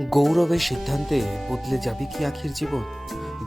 গৌরবের সিদ্ধান্তে বদলে যাবে কি আখির জীবন?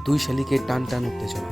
দুই শালিকে টান টান উত্তেজনা।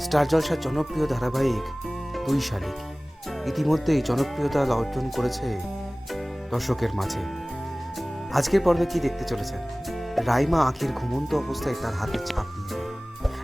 স্টার জলসার জনপ্রিয় ধারাবাহিক দুই শালিক। ইতিমধ্যেই জনপ্রিয়তা অর্জন করেছে দর্শকের মাঝে। আজকের পর্বে কি দেখতে চলেছেন? রাইমা আখির ঘুমন্ত অবস্থায় তার হাতে ছাপ নিয়ে।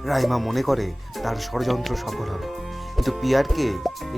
রাইমা মনে করে তার ষড়যন্ত্র সফল হবে। কিন্তু পিয়ারকে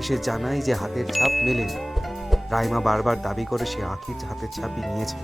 এসে জানায় যে হাতের ছাপ মেলেনি রাইমা বারবার দাবি করে সে আখির হাতের ছাপই নিয়েছে,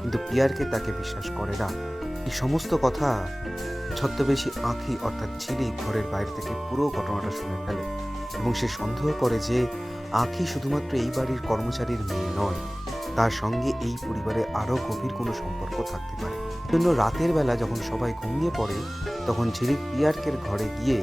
কিন্তু পিয়ারকে তাকে বিশ্বাস করে না। এই সমস্ত কথা ছদ্মবেশী আঁখি অর্থাৎ ছিলি ঘরের বাইরে থেকে পুরো ঘটনাটা শুনে ফেলে এবং সে সন্দেহ করে যে আঁখি শুধুমাত্র এই বাড়ির কর্মচারীর মেয়ে নয়, তার সঙ্গে এই পরিবারে আরও গভীর কোনো সম্পর্ক থাকতে পারে। জন্য রাতের বেলা যখন সবাই ঘুমিয়ে পড়ে, তখন ঝিলিক পিয়ারকের ঘরে গিয়ে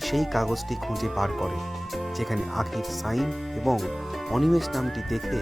সেই কাগজটি খুঁজে বার করে, যেখানে আখির সাইন এবং অনিমেষ নামটি দেখে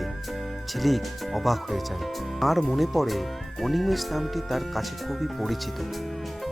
ঝিলিক অবাক হয়ে যায়। আর মনে পড়ে, অনিমেষ নামটি তার কাছে খুবই পরিচিত।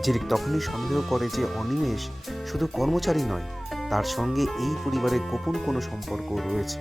ঝিলিক তখনই সন্দেহ করে যে অনিমেষ শুধু কর্মচারী নয়, তার সঙ্গে এই পরিবারের গোপন কোনো সম্পর্ক রয়েছে।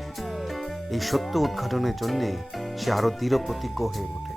এই সত্য উদ্ঘাটনের জন্যে সে আরও দৃঢ় প্রতিজ্ঞ হয়ে ওঠে।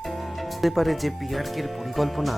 হতে পারে যে পিয়ারকের পরিকল্পনা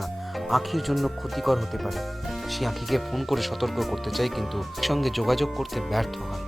আখির জন্য ক্ষতিকর হতে পারে। সে আখিকে ফোন করে সতর্ক করতে চায়, কিন্তু সঙ্গে যোগাযোগ করতে ব্যর্থ হয়।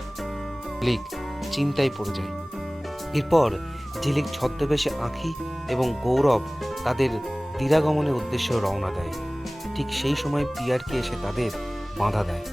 ঝিলিক চিন্তায় পড়ে যায়। এরপর ঝিলিক ছদ্মবেশে আঁখি এবং গৌরব তাদের দিরাগমনের উদ্দেশ্যে রওনা দেয়। ঠিক সেই সময় পিয়ারকে এসে তাদের বাধা দেয়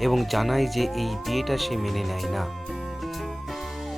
এবং জানায় যে এই বিয়েটা সে মেনে নেয় না।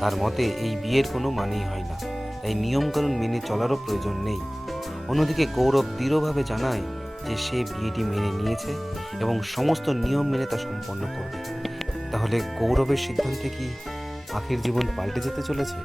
তার মতে, এই বিয়ের কোনো মানেই হয় না। তাই নিয়মকানুন মেনে চলারও প্রয়োজন নেই। অন্যদিকে গৌরব দৃঢ়ভাবে জানায় যে সে বিয়েটি মেনে নিয়েছে এবং সমস্ত নিয়ম মেনে তা সম্পন্ন করবে। তাহলে গৌরবের সিদ্ধান্তে কি আখির জীবন পাল্টে যেতে চলেছে?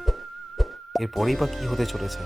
এরপরেই বা কি হতে চলেছে?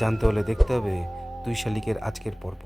জানতে হলে দেখতে হবে দুই শালিকের আজকের পর্ব।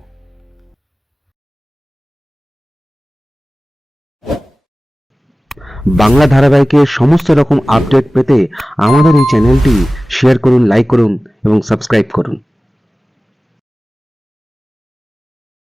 বাংলা ধারাবাহিকের সমস্ত রকম আপডেট পেতে আমাদের এই চ্যানেলটি শেয়ার করুন লাইক করুন এবং সাবস্ক্রাইব করুন।